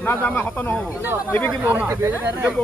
না জামাই হত নহব এবে কি বউ না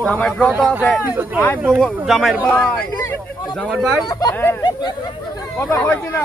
জামাই ব্রত আছে আই বউ জামাইর ভাই? জামাইর ভাই কত হয় কিনা?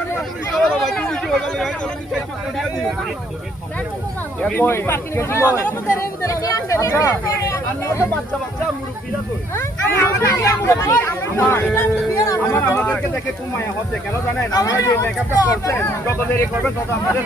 আমাদেরকে দেখে খুব হচ্ছে কেন জানেন আমরা যে মেকআপটা করছেন যত দেরি করবেন তত আমাদের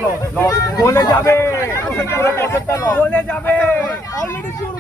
বলে যাবে বলে যাবে অলরেডি শুরু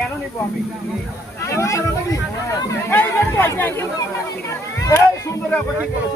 কেন নিব আমি এই সুন্দর আবার কি করছ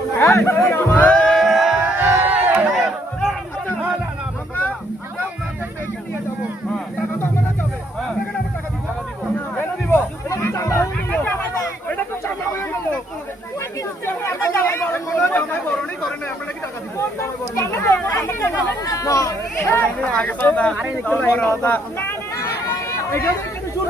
এই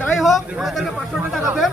যাই হোক পাঁচশো টাকা দেন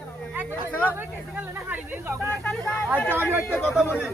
আচ্ছা।, আচ্ছা। আমি একটা কথা বলি।